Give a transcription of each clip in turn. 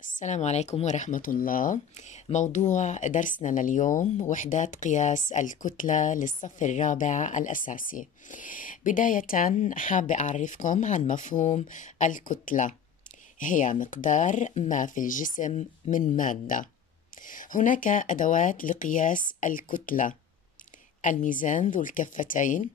السلام عليكم ورحمة الله. موضوع درسنا لليوم وحدات قياس الكتلة للصف الرابع الأساسي. بداية حابة أعرفكم عن مفهوم الكتلة. هي مقدار ما في الجسم من مادة. هناك أدوات لقياس الكتلة. الميزان ذو الكفتين.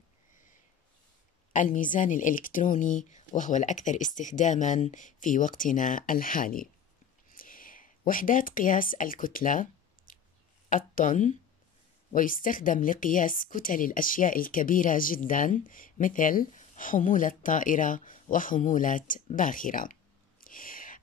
الميزان الإلكتروني وهو الأكثر استخداما في وقتنا الحالي. وحدات قياس الكتلة الطن ويستخدم لقياس كتل الأشياء الكبيرة جدا مثل حمولة طائرة وحمولة باخرة.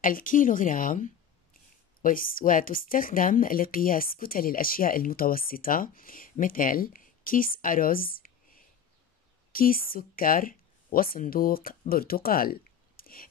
الكيلوغرام وتستخدم لقياس كتل الأشياء المتوسطة مثل كيس أرز كيس سكر وصندوق برتقال.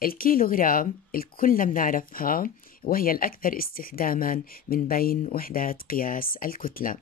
الكيلوغرام الكل بنعرفها وهي الأكثر استخداما من بين وحدات قياس الكتلة.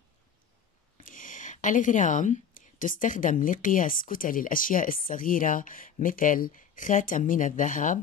الغرام تستخدم لقياس كتل الأشياء الصغيرة مثل خاتم من الذهب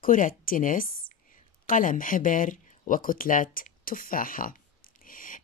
كرة تنس قلم حبر وكتلة تفاحة.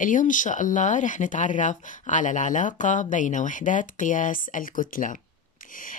اليوم إن شاء الله رح نتعرف على العلاقة بين وحدات قياس الكتلة.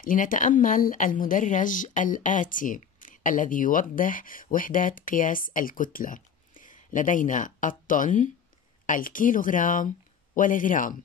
لنتأمل المدرج الآتي الذي يوضح وحدات قياس الكتلة. لدينا الطن الكيلوغرام والغرام.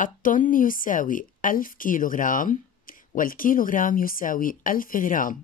الطن يساوي ألف كيلوغرام والكيلوغرام يساوي ألف غرام.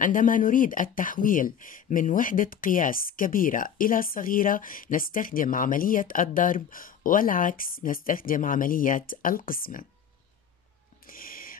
عندما نريد التحويل من وحدة قياس كبيرة إلى صغيرة نستخدم عملية الضرب والعكس نستخدم عملية القسمة.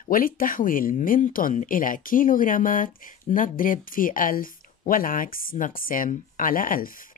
وللتحويل من طن إلى كيلوغرامات نضرب في ألف والعكس نقسم على ألف.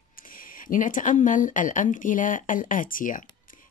لنتأمل الأمثلة الآتية.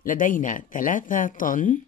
لدينا ثلاثة طن.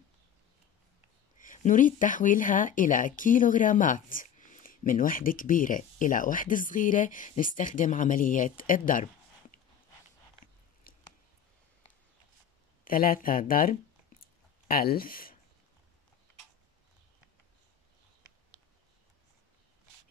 نريد تحويلها إلى كيلوغرامات. من وحدة كبيرة إلى وحدة صغيرة نستخدم عملية الضرب. ثلاثة ضرب ألف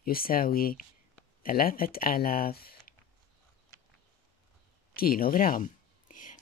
يساوي ثلاثة آلاف كيلوغرام.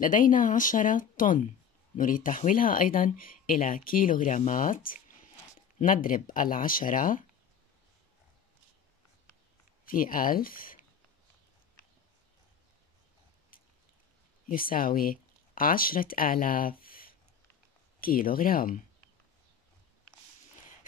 لدينا عشرة طن. نريد تحويلها أيضا إلى كيلوغرامات. نضرب العشرة في ألف يساوي عشرة آلاف كيلوغرام.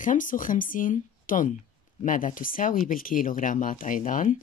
خمس وخمسين طن. ماذا تساوي بالكيلوغرامات أيضا؟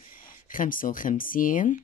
خمسة وخمسين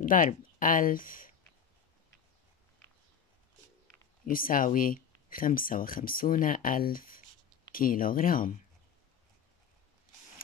ضرب ألف يساوي خمسة وخمسون ألف كيلوغرام.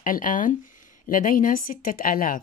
الآن لدينا ستة آلاف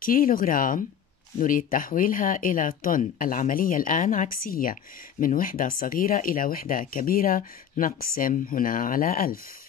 كيلوغرام. نريد تحويلها إلى طن. العملية الآن عكسية. من وحدة صغيرة إلى وحدة كبيرة نقسم هنا على ألف.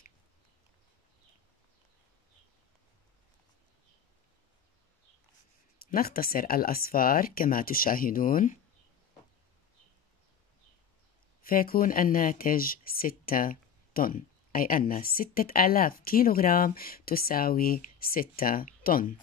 نختصر الأصفار كما تشاهدون. فيكون الناتج ستة طن أي أن ستة آلاف كيلوغرام تساوي ستة طن.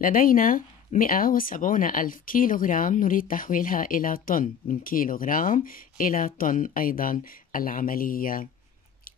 لدينا مئة وسبعون ألف كيلوغرام نريد تحويلها إلى طن من كيلوغرام إلى طن أيضا العملية.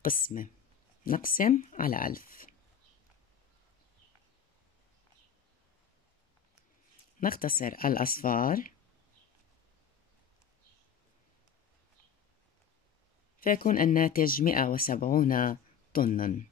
قسمة نقسم على ألف. نختصر الأصفار. فيكون الناتج 170 طنا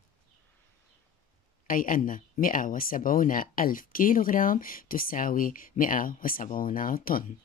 أي أن 170 ألف كيلوغرام تساوي 170 طن.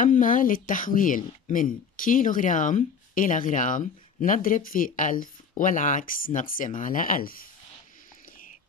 أما للتحويل من كيلوغرام إلى غرام نضرب في ألف والعكس نقسم على ألف.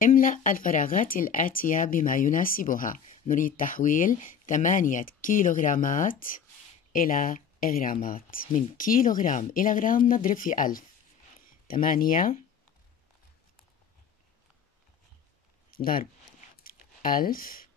املأ الفراغات الآتية بما يناسبها. نريد تحويل ثمانية كيلوغرامات إلى غرامات من كيلوغرام إلى غرام نضرب في ألف. ثمانية ضرب ألف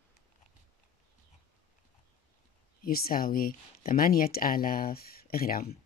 يساوي ثمانية آلاف غرام.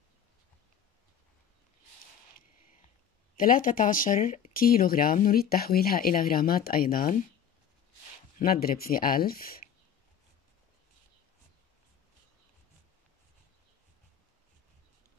13 كيلو غرام نريد تحويلها إلى غرامات أيضا. نضرب في ألف.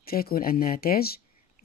فيكون الناتج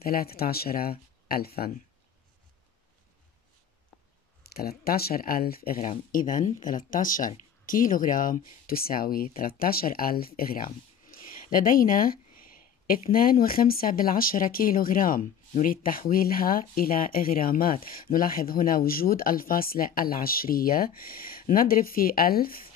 ثلاثة عشر ألفا. ثلاثة عشر ألف غرام. إذا ثلاثة عشر كيلو غرام تساوي ثلاثة عشر ألف غرام. لدينا اثنان وخمسة بالعشرة كيلو غرام نريد تحويلها إلى غرامات نلاحظ هنا وجود الفاصلة العشرية. نضرب في ألف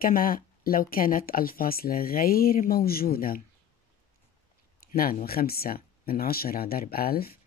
كما لو كانت الفاصلة غير موجودة. اثنان وخمسة من عشرة ضرب ألف.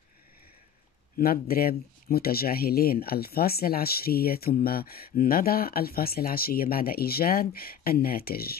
نضرب متجاهلين الفاصلة العشرية ثم نضع الفاصلة العشرية بعد إيجاد الناتج.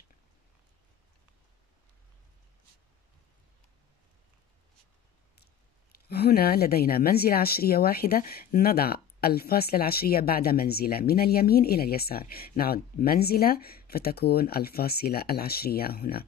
هنا لدينا منزلة عشرية واحدة نضع الفاصلة العشرية بعد منزلة من اليمين إلى اليسار. نعد منزلة فتكون الفاصلة العشرية هنا.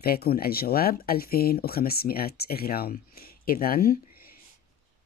فيكون الجواب 2500 غرام. إذا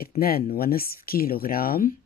اثنان ونصف كيلو غرام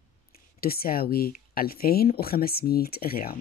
تساوي 2500 غرام.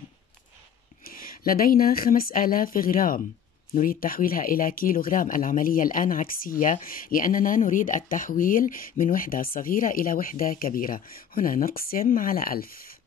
لدينا 5000 غرام. نريد تحويلها إلى كيلو غرام العملية الآن عكسية لأننا نريد التحويل من وحدة صغيرة إلى وحدة كبيرة. هنا نقسم على ألف.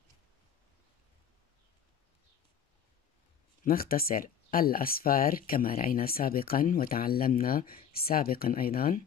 نختصر. الأصفار كما رأينا سابقا وتعلمنا سابقا أيضا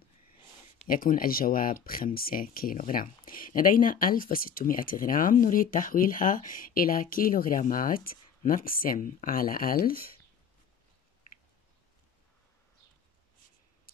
يكون الجواب 5 كيلوغرام. لدينا 1600 غرام. نريد تحويلها إلى كيلوغرامات. نقسم على 1000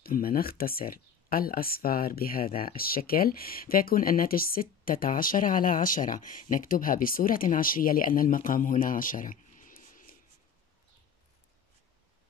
ثم نختصر الأصفار بهذا الشكل فيكون الناتج 16 على 10 نكتبها بصورة عشرية لأن المقام هنا 10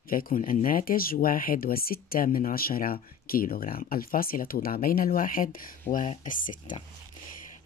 فيكون الناتج واحد وستة من عشرة كيلوغرام. الفاصلة توضع بين الواحد والستة.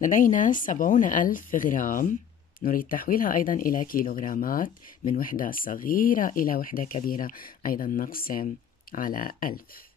لدينا سبعون ألف غرام. نريد تحويلها أيضا إلى كيلوغرامات. من وحدة صغيرة إلى وحدة كبيرة. أيضا نقسم على ألف.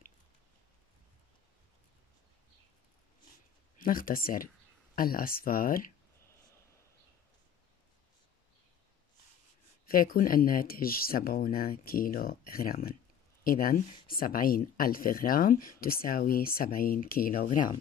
نختصر الأصفار. فيكون الناتج سبعون كيلو غراما إذا سبعين ألف غرام تساوي سبعين كيلو غرام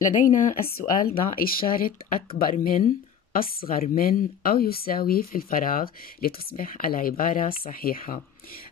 لدينا السؤال ضع إشارة أكبر من أصغر من أو يساوي في الفراغ لتصبح العبارة صحيحة.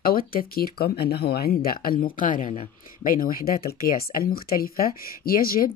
أود تذكيركم أنه عند المقارنة بين وحدات القياس المختلفة يجب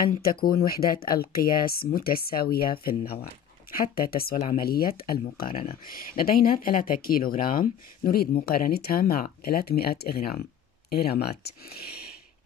أن تكون وحدات القياس متساوية في النوع حتى تسهل عملية المقارنة. لدينا 3 كيلوغرام نريد مقارنتها مع 300 غرام غرامات.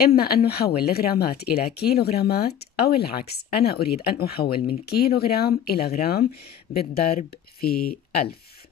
إما أن نحول الغرامات إلى كيلوغرامات أو العكس أنا أريد أن أحول من كيلوغرام إلى غرام بالضرب في ألف.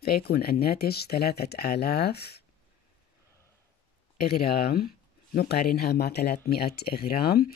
فيكون الناتج ثلاثة آلاف غرام نقارنها مع 300 غرام.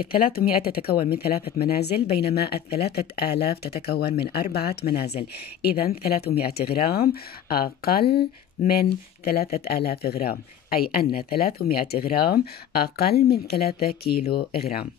الثلاثمائة تتكون من ثلاثة منازل بينما الثلاثة آلاف تتكون من أربعة منازل. إذا ثلاثمائة غرام أقل من ثلاثة آلاف غرام. أي أن ثلاثمائة غرام أقل من ثلاثة كيلو غرام.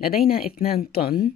لدينا اثنان طن.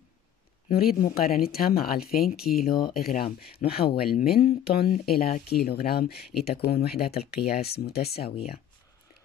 نريد مقارنتها مع 2000 كيلو غرام. نحول من طن إلى كيلو غرام لتكون وحدات القياس متساوية.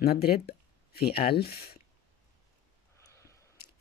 نضرب في ألف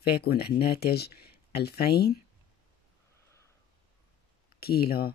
فيكون الناتج 2000 كيلو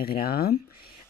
غرام.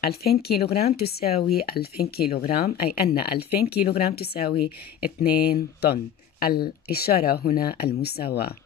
2000 كيلو غرام تساوي 2000 كيلو غرام أي أن 2000 كيلو غرام تساوي 2 طن. الإشارة هنا المساواة.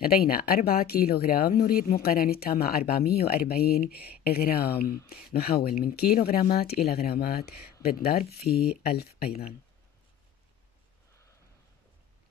لدينا 4 كيلو غرام نريد مقارنتها مع 440 غرام. نحول من كيلو غرامات إلى غرامات بالضرب في ألف أيضاً.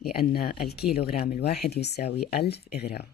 لأن الكيلوغرام الواحد يساوي ألف غرام.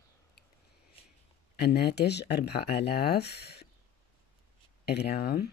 الناتج أربعة آلاف غرام.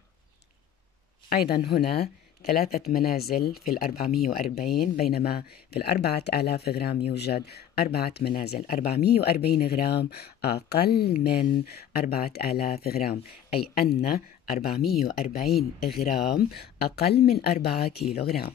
أيضا هنا ثلاثة منازل في الأربعمية وأربعين بينما في الأربعة آلاف غرام يوجد أربعة منازل. أربعمية وأربعين غرام أقل من أربعة آلاف غرام. أي أن أربعمية وأربعين غرام أقل من أربعة كيلو غرام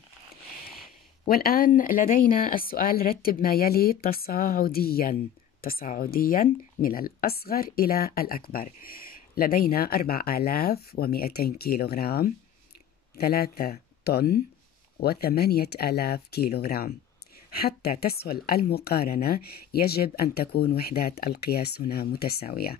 والآن لدينا السؤال رتب ما يلي تصاعديا. تصاعديا من الأصغر إلى الأكبر. لدينا 4200 كيلوغرام ثلاثة طن وثمانية آلاف كيلوغرام. حتى تسهل المقارنة يجب أن تكون وحدات القياس هنا متساوية.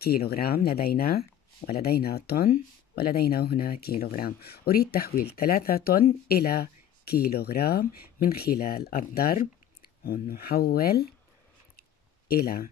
كيلوغرام لدينا ولدينا طن ولدينا هنا كيلوغرام. أريد تحويل ثلاثة طن إلى كيلوغرام من خلال الضرب ونحول إلى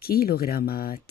كيلوغرامات.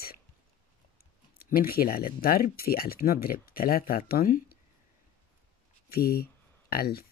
من خلال الضرب في ألف نضرب ثلاثة طن في ألف.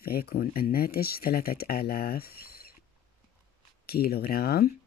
فيكون الناتج ثلاثة آلاف كيلوغرام.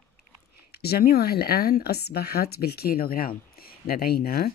جميعها الآن أصبحت بالكيلوغرام. لدينا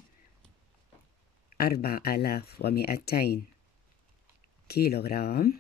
أربع آلاف ومئتين كيلوغرام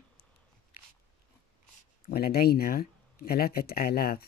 ولدينا ثلاثة آلاف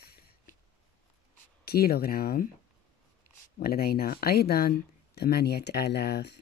كيلوغرام ولدينا أيضا ثمانية آلاف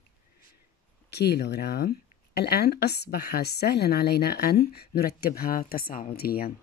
كيلوغرام. الآن أصبح سهلا علينا أن نرتبها تصاعديا.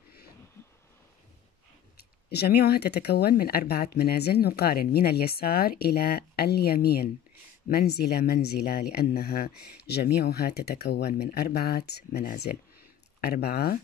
جميعها تتكون من أربعة منازل نقارن من اليسار إلى اليمين. منزلة منزلة لأنها جميعها تتكون من أربعة منازل. أربعة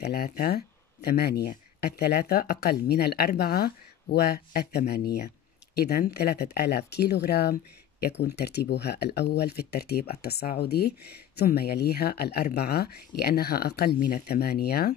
ثلاثة ثمانية. الثلاثة أقل من الأربعة والثمانية. إذا ثلاثة آلاف كيلوغرام يكون ترتيبها الأول في الترتيب التصاعدي ثم يليها الأربعة لأنها أقل من الثمانية.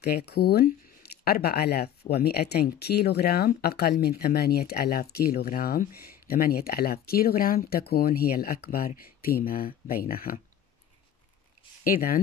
فيكون أربع آلاف ومئتين كيلوغرام أقل من ثمانية آلاف كيلوغرام. ثمانية آلاف كيلوغرام تكون هي الأكبر فيما بينها. إذا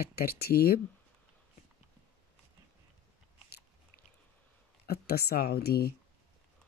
الترتيب التصاعدي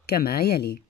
كما يلي.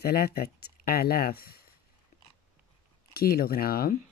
ثلاثة آلاف كيلوغرام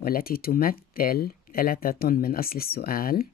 والتي تمثل ثلاثة طن من أصل السؤال.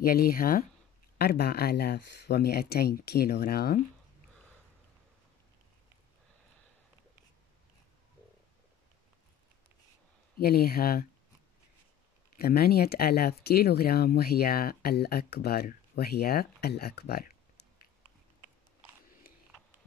يليها أربع آلاف ومئتين كيلوغرام. يليها ثمانية آلاف كيلوغرام وهي الأكبر وهي الأكبر.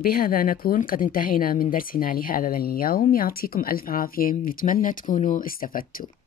بهذا نكون قد انتهينا من درسنا لهذا اليوم. يعطيكم ألف عافية. نتمنى تكونوا استفدتوا.